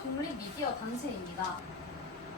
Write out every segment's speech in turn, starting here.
라디오는 부산 대표 독립 미디어 단체입니다.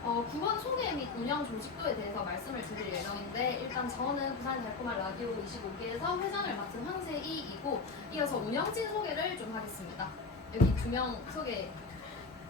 어, 국원 소개 및 운영 조직도에 대해서 말씀을 드릴 예정인데 일단 저는 부산 달콤한 라디오 25기에서 회장을 맡은 황세이이고 이어서 운영진 소개를 좀 하겠습니다. 여기 두 명 소개.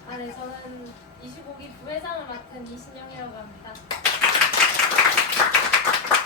아, 네, 저는 25기 부회장을 맡은 이신영이라고 합니다.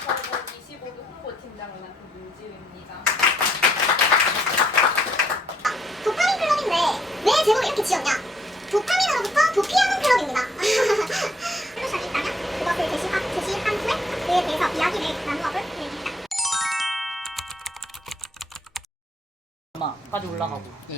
저는 25기 홍보팀장을 맡은 윤지우입니다. 도파민 클럽인데 왜 제목을 이렇게 지었냐?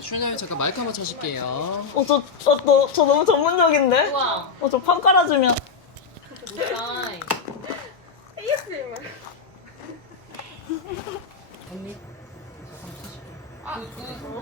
출연자님 잠깐 마이크 한번 쳐실게요. 어, 저, 저, 너, 저 너무 전문적인데? 우와, 어, 저 판 깔아주면. 못다. 언니. 아,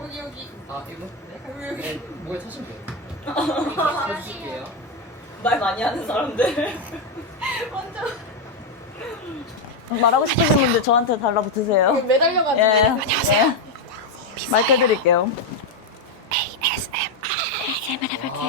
여기 여기. 아, 이거? 네. 뭐에 쳐시면 돼요. 쳐주실게요. 말 많이 하는 사람들. 말하고 싶으신 분들 저한테 달라붙으세요. 매달려가지고. 예. 안녕하세요. 마이크 해드릴게요.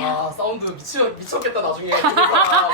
아, 사운드 미쳐 미쳤겠다 나중에. 아,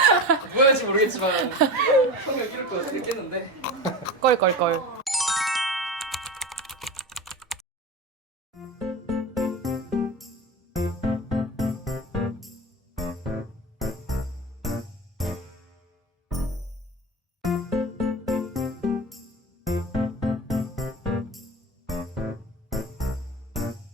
뭐야 할지 모르겠지만 성명 끼를 거 생겼는데. 껄껄껄.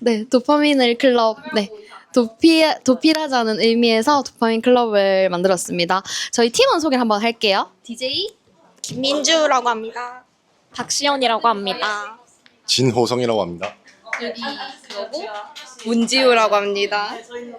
네, 도파민을 클럽, 네. 도피, 도피라자는 의미에서 도파민 클럽을 만들었습니다. 저희 팀원 소개를 한번 할게요. DJ 김민주라고 합니다. 박시연이라고 합니다. 진호성이라고 합니다. 문지우라고 합니다.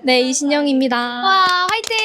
네, 이신영입니다. 와, 화이팅!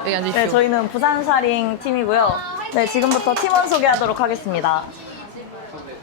여기 네, 앉으십시오. 저희는 부산사링 팀이고요. 네, 지금부터 팀원 소개하도록 하겠습니다.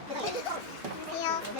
안녕하세요.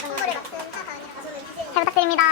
선물을 맡은 하다은이라고 저는 DJ 잘 부탁드립니다.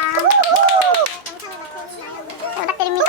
잘 부탁드립니다.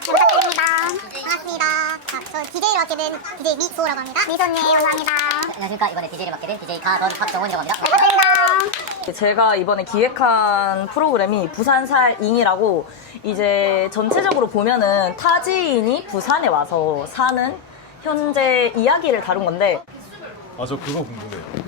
잘 부탁드립니다. 반갑습니다. 자, 저 DJ를 맡게 된 DJ 미소라고 합니다. 미소님 감사합니다. 안녕하십니까 이번에 DJ를 맡게 된 DJ 가던 박정원이라고 합니다. 잘 부탁드립니다. 제가 이번에 기획한 프로그램이 부산살잉이라고 이제 전체적으로 보면은 타지인이 부산에 와서 사는 현재 이야기를 다룬 건데 아 저 그거 궁금해요.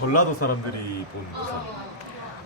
전라도 사람들이 본 부산.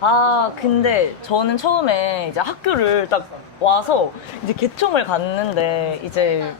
아 근데 저는 처음에 이제 학교를 딱 와서 이제 개총을 갔는데 이제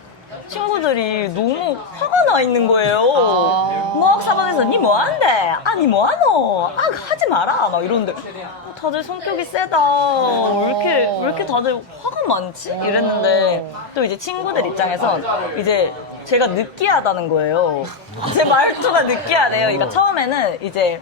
친구들이 너무 화가 나 있는 거예요. 뭐 사방에서 니 뭐한대? 아니 뭐하노? 아 하지 마라 막 이러는데 어, 다들 성격이 세다. 왜 이렇게 왜 이렇게 다들 화가 많지? 이랬는데 또 이제 친구들 입장에서 이제 제가 느끼하다는 거예요. 제 말투가 느끼하대요. 그러니까 처음에는 이제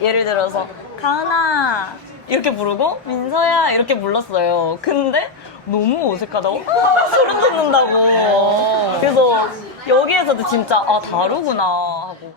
예를 들어서 가은아 이렇게 부르고 민서야 이렇게 불렀어요. 근데 너무 어색하다고 아, 소름 돋는다고. 그래서 여기에서도 진짜 아 다르구나 하고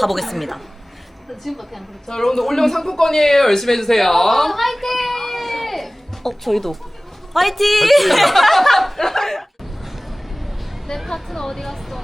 가보겠습니다. 자, 여러분들 올려온 상품권이에요. 열심히 해주세요. 화이팅! 어 저희도 파이팅! 내 파트너 어디 갔어?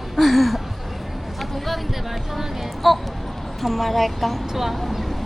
아, 동갑인데 말 편하게. 어 반말할까? 좋아.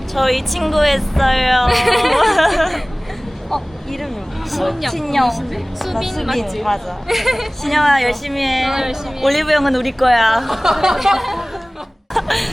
저희 친구 했어요. 어 이름이 신영. 신영. 수빈, 맞지? 맞아. 신영아 열심히 해. 열심히 해. 올리브영은 우리 거야.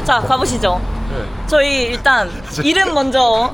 자 가보시죠. 저희 일단 이름 먼저.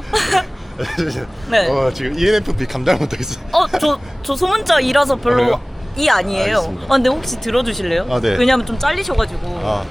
네. 어, 지금 ENFP 감당 못하겠어. 어저저 소문자 이라서 별로 그래요? 이 아니에요. 알겠습니다. 아, 근데 혹시 들어주실래요? 아, 네. 왜냐면 좀 잘리셔가지고. 아,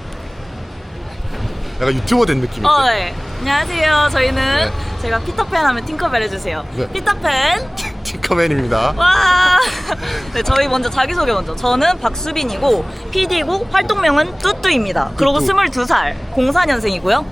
약간 유튜버 된 느낌인데. 어, 네. 안녕하세요. 저희는 네. 제가 피터팬 하면 팅커벨 해주세요. 네. 피터팬. 팅커맨입니다. 와. 네, 저희 먼저 자기소개 먼저. 저는 박수빈이고, PD고, 활동명은 뚜뚜입니다. 그리고 뚜뚜. 22살, 04년생이고요.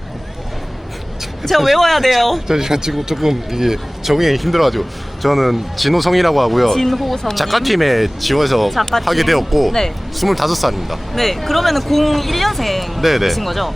제가 외워야 돼요. 저 지금 지금 조금 이게 적응이 힘들어가지고 저는 진호성이라고 하고요. 진호성. 작가팀에 지원해서 작가팀. 하게 되었고 네. 25살입니다. 네, 그러면은 01년생이신 네, 네. 거죠?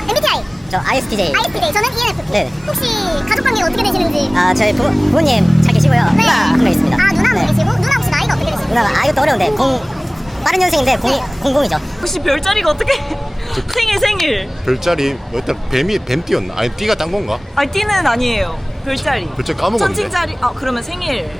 자, MBTI, 저 ISTJ. ISTJ, 저는 ENFP. 네. 혹시 가족 관계가 어떻게 되시는지? 아 저희 부, 부모님 잘 계시고요. 네. 누나 한 명 있습니다. 아, 누나 한분 네. 계시고, 누나 혹시 나이가 어떻게 되시는지? 누나가 아 이것도 어려운데 0 빠른 년생인데 공이 공공이죠. 혹시 별자리가 어떻게 생일 생일 별자리 뭐였다 뱀이 뱀 띠였나? 아니 띠가 딴 건가? 아니 띠는 아니에요 별자리 별자리 까먹었네. 천칭자리 아 그러면 생일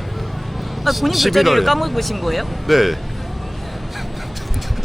아, 본인 11월. 별자리를 까먹으신 거예요? 네.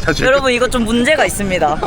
사실 여러분 이거 좀 문제가 있습니다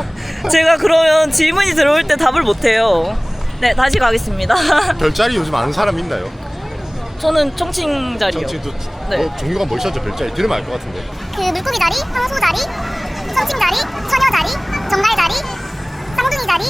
제가 그러면 질문이 들어올 때 답을 못 해요 네 다시 가겠습니다 별자리 요즘 아는 사람 있나요? 저는 청칭 자리요 정치도 네. 뭐 종류가 멋있었죠 별자리 들으면 알 것 같은데. 그 물고기 자리, 황소 자리, 성칭 자리, 처녀 자리, 정갈 자리, 쌍둥이 자리.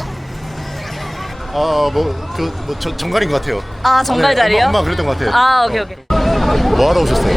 아뭐그뭐 정갈인 것 같아요. 아 정갈 네, 자리요? 엄마, 엄마 그랬던 것 같아요. 아 오케이 오케이 뭐 하다 오셨어요?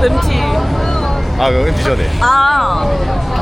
뱀티 아 은디 전에 아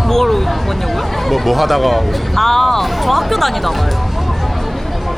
뭐로 왔냐고요? 뭐 뭐 하다가 오셨어요? 아저 학교 다니다가요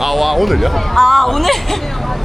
아 와 오늘요? 아 오늘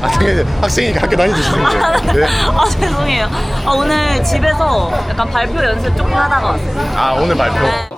아 당연히 학생이니까 학교 다니시는 네. 아 죄송해요 아 오늘 집에서 약간 발표 연습 조금 하다가 왔어요 아 오늘 발표. 네.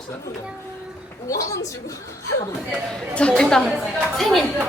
자 일단 생일 4월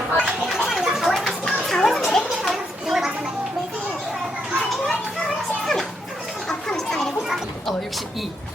62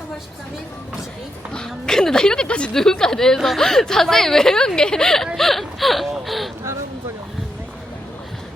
근데 나 이렇게까지 누군가에 대해서 자세히 외운 게.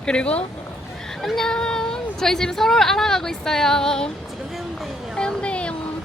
그리고 안녕. 저희 지금 서로를 알아가고 있어요. 지금 해운대예요. 해운대예요.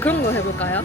그런 거 해볼까요?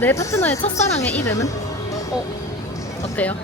내 파트너의 첫사랑의 이름은? 어 어때요?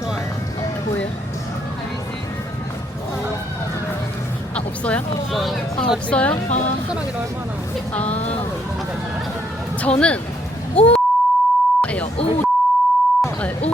좋아요. 뭐예요? 아 없어요? 없어요 아 없어요? 아. 할 만한 아. 저는 오예요. 오 네, 오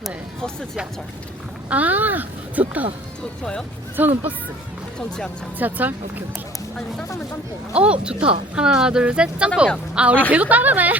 네. 버스 지하철. 아 좋다. 저요? 저는 버스. 전 지하철. 지하철? 오케이 오케이 아니 짜장면 짬뽕. 어 좋다. 하나 둘 셋 짬뽕. 짜장면. 아 우리 계속 따르네.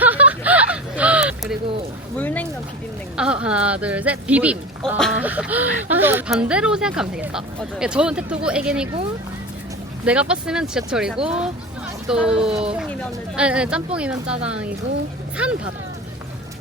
그리고 물냉면 비빔냉면. 아 하나 둘 셋 비빔. 어. 아, 반대로 생각하면 되겠다. 그러니까 저는 태토고 애견이고 내가 버스면 지하철이고 또 네, 네, 짬뽕이면 짜장이고 산 바다.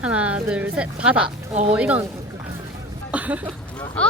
하나 둘 셋. 바다. 어 이건. 어?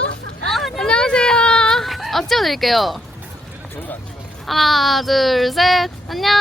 안녕하세요. 아 찍어드릴게요 하나 둘 셋 안녕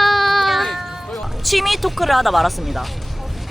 취미 토크를 하다 말았습니다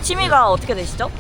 취미가 어떻게 되시죠?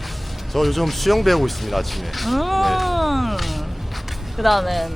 저 요즘 수영 배우고 있습니다 아침에. 음. 그 다음엔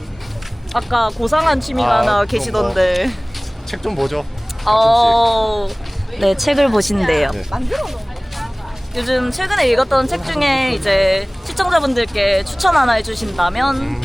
아까 고상한 취미가 아, 하나 그런 계시던데. 책 좀 보죠. 어. 네, 책을 보신대요. 네. 요즘 최근에 읽었던 책 중에 이제 시청자분들께 추천 하나 해주신다면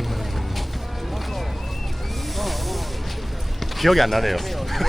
기억이 안 나네요.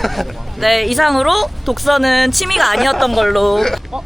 네 이상으로 독서는 취미가 아니었던 걸로. 어?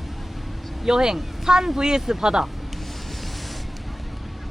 여행 산 vs 바다.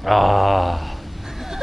아.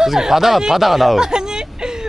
솔직히 바다가 바다가 나음. 아니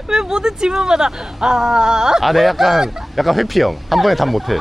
왜 모든 질문마다 아 아, 네 약간 약간 회피형. 한 번에 답 못해.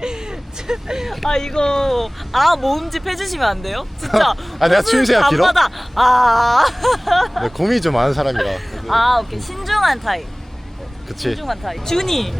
아 이거 아 모음집 해주시면 안 돼요? 진짜 아, 내가 무슨 추임새가 길어? 아, 네, 고민이 좀 많은 사람이라. 아 오케이 신중한 타입 그치. 신중한 타입 준이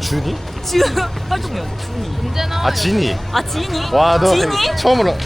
준이? 준 활동명 준이 문제 나와요 아 진이. 아 진이? 와, 너 진이? 처음으로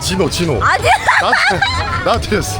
진호, 진호. 아니 나, 나 틀렸어.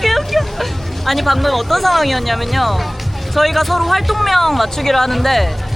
개웃겨 아니 방금 어떤 상황이었냐면요 저희가 서로 활동명 맞추기를 하는데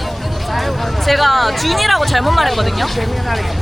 제가 준이라고 잘못 말했거든요.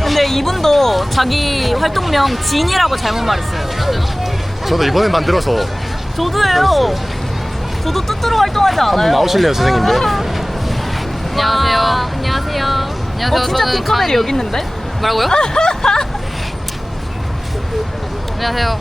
근데 이분도 자기 활동명 진이라고 잘못 말했어요. 저도 이번에 만들어서 저도예요. 저도 뚜뚜로 활동하지 않아요? 한번 나오실래요, 선생님들? 안녕하세요. 안녕하세요. 안녕하세요. 어 진짜 핑카멜이. 여기 있는데? 뭐라고요? 안녕하세요.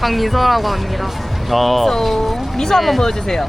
강민서라고 합니다. 어. 저 미소 한번 보여주세요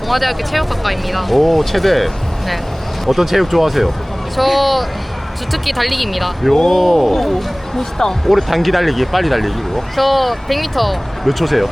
동아대학교 체육학과입니다 오, 최대. 네. 어떤 체육 좋아하세요? 저 주특기 달리기입니다 요. 오 멋있다 오래 단기 달리기, 빨리 달리기 그거. 저 100m 몇 초세요?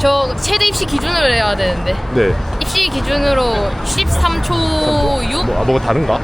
저 최대 입시 기준으로 해야 되는데 네. 입시 기준으로 13초 6 뭐, 아, 뭐가 다른가?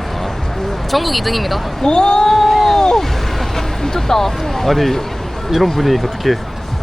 전국 2등입니다 오 미쳤다 아니 이런 분이 어떻게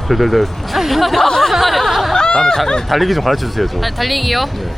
덜덜덜. 다음에 다- 달리기 좀 가르쳐 주세요, 저. 아, 달리기요? 네.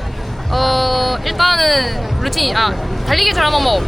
어 일단은 루틴 아 달리기 잘하면 뭐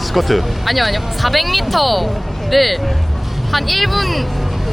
스쿼트. 아니요 아니요 400m를 한 1분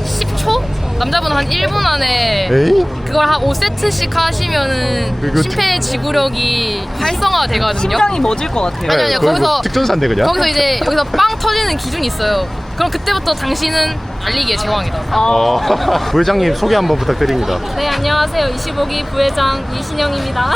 10초 남자분 한 1분 안에 에이? 그걸 한 5세트씩 하시면은 그거 심폐지구력이 활성화 되거든요. 심장이 멎을 것 같아요. 아니, 아니요. 거의 거기서- 뭐 특전사인데 그냥? 거기서 이제 여기서 빵 터지는 기준이 있어요. 그럼 그때부터 당신은 달리기의 제왕이다. 어, 부회장님 소개 한번 부탁드립니다. 네, 안녕하세요. 25기 부회장 이신영입니다.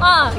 아,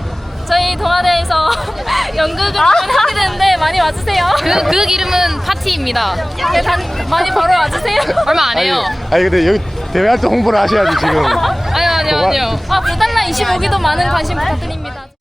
저희 동아대에서 연극을 하게 되는데 많이 와주세요. 그, 그 이름은 파티입니다. 네, 단, 많이 보러 와주세요. 얼마 안 해요. 아니 근데 여기 대회 활동 홍보를 하셔야지 지금. 아니요, 아니요, 아니요. 아, 부달라 25기도 많은 관심 부탁드립니다.